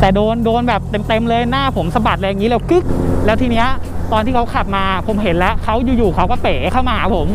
แต่โดนโดนแบบเต็มๆเลยหน้าผมสะบัดอะไรอย่างนี้แล้วกึก แล้วทีเนี้ยตอนที่เขาขับมาผมเห็นแล้วเขาอยู่ๆเขาก็เป๋เข้ามาหาผม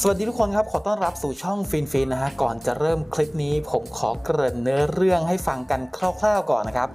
สวัสดีทุกคนครับ ขอต้อนรับสู่ช่องฟินฟินนะฮะ ก่อนจะเริ่มคลิปนี้ผมขอเกริ่นเนื้อเรื่องให้ฟังกันคร่าวๆก่อนนะครับ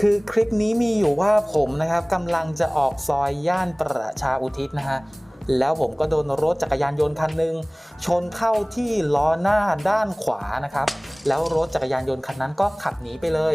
คือคลิปนี้มีอยู่ว่าผมนะครับกำลังจะออกซอยย่านประชาอุทิศนะฮะ แล้วผมก็โดนรถจักรยานยนต์คันหนึ่งชนเข้าที่ล้อหน้าด้านขวานะครับ แล้วรถจักรยานยนต์คันนั้นก็ขับหนีไปเลย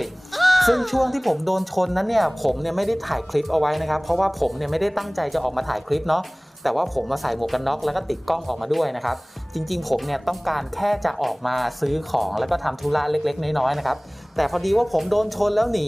ซึ่งช่วงที่ผมโดนชนนั้นเนี่ยผมเนี่ยไม่ได้ถ่ายคลิปเอาไว้นะครับ เพราะว่าผมเนี่ยไม่ได้ตั้งใจจะออกมาถ่ายคลิปเนาะแต่ว่าผมมาใส่หมวกกันน็อกแล้วก็ติดกล้องออกมาด้วยนะครับ จริงๆ ผมเนี่ยต้องการแค่จะออกมาซื้อของแล้วก็ทำธุระเล็กๆ น้อยๆนะครับ แต่พอดีว่าผมโดนชนแล้วหนี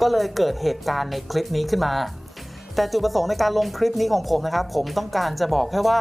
ก็เลยเกิดเหตุการณ์ในคลิปนี้ขึ้นมา แต่จุดประสงค์ในการลงคลิปนี้ของผมนะครับ ผมต้องการจะบอกแค่ว่า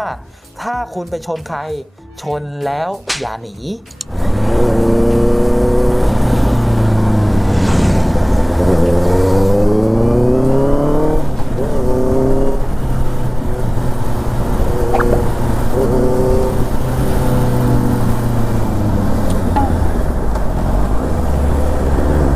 ถ้าคุณไปชนใคร ชนแล้วอย่าหนี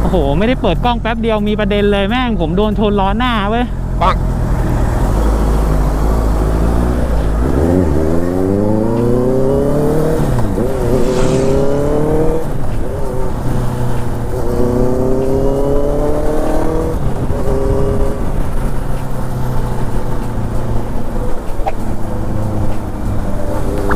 โอ้โหไม่ได้เปิดกล้องแป๊บเดียวมีประเด็นเลยแม่งผมโดนชนล้อหน้าเว้ยปัง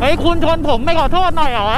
เฮ้ยคุณชนผมไม่ขอโทษหน่อยเหรอ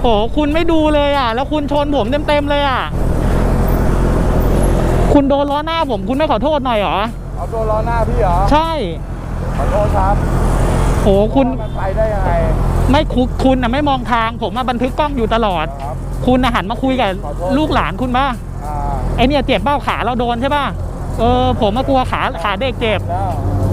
โหคุณไม่ดูเลยอะ แล้วคุณชนผมเต็มๆเลยอะ คุณโดนล้อหน้าผมคุณไม่ขอโทษหน่อยเหรอเอาตัวล้อหน้าพี่เหรอ ใช่ ขอโทษครับโหคุณมันไปได้ยังไง ไม่คุคุณอะไม่มองทาง ผมมาบันทึกกล้องอยู่ตลอดครับคุณน่ะหันมาคุยกับขอโทษลูกหลานคุณป่ะอ่าไอเนี่ยเจ็บเบ้าขาเราโดนใช่ป่ะ เออ ผมมากลัวขาขาเด็กเจ็บแล้ว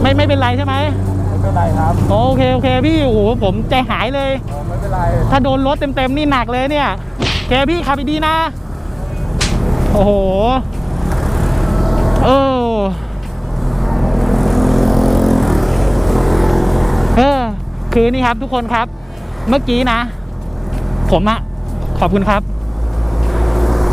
ไม่ไม่เป็นไรใช่ไหมไม่ เป็นไรครับโอเคโอเคพี่โอ้โหผมใจหายเลยเออไม่เป็นไร ถ้าโดนรถเต็มๆนี่หนักเลยเนี่ยแกพี่ขับดีๆนะ โอ้โหเออเออคือนี่ครับทุกคนครับ เมื่อกี้นะ ผมอะขอบคุณครับ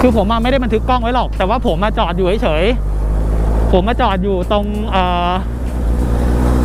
คือผมอะไม่ได้บันทึกกล้องไว้หรอก แต่ว่าผมมาจอดอยู่เฉยๆผมมาจอดอยู่ตรงเอ่อ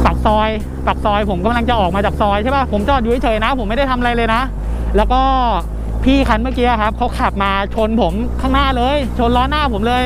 ปากซอยปากซอย ผมกำลังจะออกมาจากซอยใช่ป่ะผมจอดอยู่เฉยๆนะ ผมไม่ได้ทำอะไรเลยนะ แล้วก็พี่คันเมื่อกี้ครับเขาขับมาชนผมข้างหน้าเลย ชนล้อหน้าผมเลย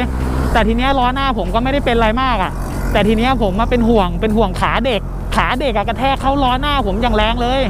แต่ทีเนี้ยล้อหน้าผมก็ไม่ได้เป็นอะไรมากอะ่ะ แต่ทีเนี้ยผมมาเป็นห่วงเป็นห่วงขาเด็ก ขาเด็กอะกระแทกเข้าล้อหน้าผมอย่างแรงเลย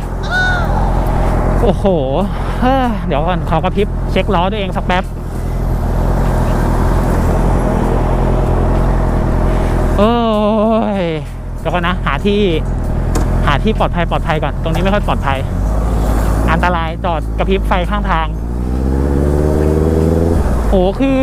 โอ้โหเดี๋ยวก่อนขอกระพริบเช็คล้อตัวเองสักแป๊บโอ้ย เดี๋ยวก่อนนะ หาที่หาที่ปลอดภัยปลอดภัยก่อน ตรงนี้ไม่ค่อยปลอดภัย อันตรายจอดกระพริบไฟข้างทางโหคือ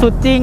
สุดจริง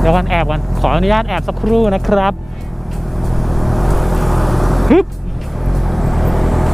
เดี๋ยวก่อนแอบก่อนขออนุญาตแอบสักครู่นะครับฮึบ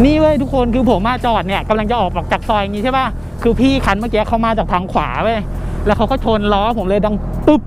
นี่เว้ยทุกคนคือผมมาจอดเนี่ยกำลังจะออกจากซอยอย่างนี้ใช่ป่ะคือพี่คันเมื่อกี้เขามาจากทางขวาเว้ย แล้วเขาก็ชนล้อผมเลยดังตึ๊บ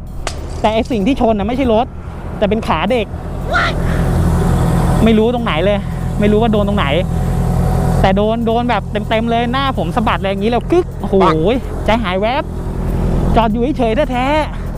แต่ไอสิ่งที่ชนน่ะไม่ใช่รถ แต่เป็นขาเด็ก ไม่รู้ตรงไหนเลย ไม่รู้ว่าโดนตรงไหน แต่โดนโดนแบบเต็มๆเลยหน้าผมสะบัดอะไรอย่างนี้แล้วกึกโอ้โหใจหายแวบ จอดอยู่เฉยๆแท้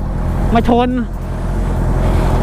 ๆมาชน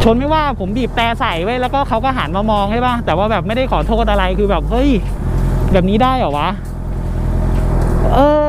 ชนไม่ว่าผมบีบแต่ใส่ไว้แล้วก็เขาก็หันมามองใช่ป่ะแต่ว่าแบบไม่ได้ขอโทษอะไรคือแบบเฮ้ยแบบนี้ได้เหรอวะ เออ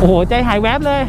โอ้โหใจหายแวบเลย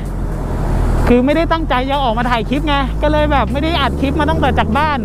คือไม่ได้ตั้งใจจะออกมาถ่ายคลิปไงก็เลยแบบไม่ได้อัดคลิปมาตั้งแต่จากบ้าน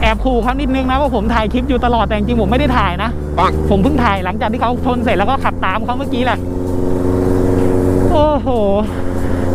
แอบขู่เขานิดนึงนะว่าผมถ่ายคลิปอยู่ตลอดแต่จริงๆผมไม่ได้ถ่ายนะปังผมเพิ่งถ่ายหลังจากที่เขาชนเสร็จแล้วก็ขับตามเขาเมื่อกี้แหละโอ้โห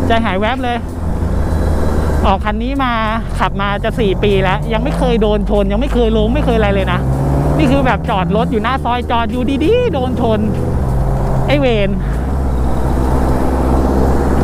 ใจหายแวบเลย ออกคันนี้มาขับมาจะสี่ปีแล้ว ยังไม่เคยโดนชน ยังไม่เคยล้มไม่เคยอะไรเลยนะนี่คือแบบจอดรถอยู่หน้าซอยจอดอยู่ดีๆโดนชน ไอเวน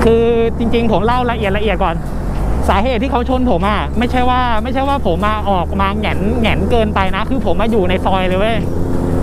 คือจริงๆ ผมเล่าละเอียดละเอียดก่อน สาเหตุที่เขาชนผมอะไม่ใช่ว่าไม่ใช่ว่าผมมาออกมาแหงนแหงนเกินไปนะ คือผมมาอยู่ในซอยเลยเว้ย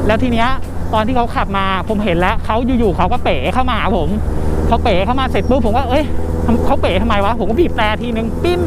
แล้วทีเนี้ยตอนที่เขาขับมาผมเห็นแล้วเขาอยู่ๆเขาก็เป๋เข้ามาหาผมเขาเป๋เข้ามาเสร็จปุ๊บผมก็เอ้ยเขาเป๋ทำไมวะผมก็บีบแต่ทีนึงปิ้น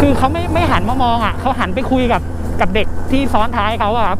คือเขาไม่ไม่หันมามองอะเขาหันไปคุยกับกับเด็กที่ซ้อนท้ายเขาอะครับ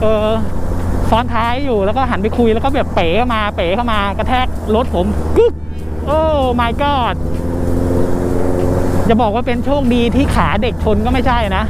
เออซ้อนท้ายอยู่แล้วก็หันไปคุยแล้วก็แบบเป๋เข้ามาเป๋เข้ามากระแทกรถผมกึ๊ก โอ้ my god จะบอกว่าเป็นโชคดีที่ขาเด็กชนก็ไม่ใช่นะ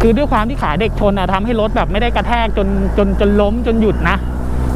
คือด้วยความที่ขาเด็กชนอะทำให้รถแบบไม่ได้กระแทกจนจนจนล้มจนหยุดนะ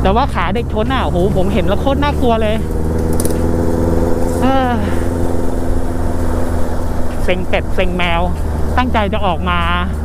แต่ว่าขาเด็กชนอะโอ้โหผมเห็นแล้วโคตรน่ากลัวเลยเซ็งเป็ดเซ็งแมว ตั้งใจจะออกมา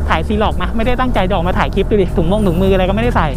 ถ่ายซีล็อกนะไม่ได้ตั้งใจจะออกมาถ่ายคลิปดูดิถุงมงถุงมืออะไรก็ไม่ได้ใส่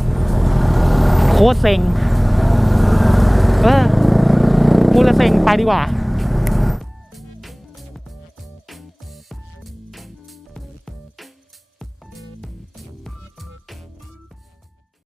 โคตรเซ็งเออ ละเซ็งไปดีกว่า